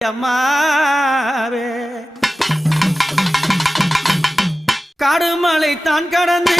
அம்மாவே. காடுமலை தான் கடந்து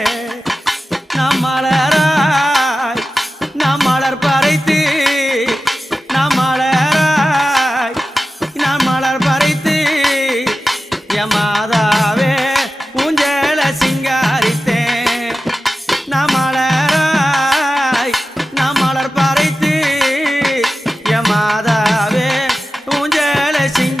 sin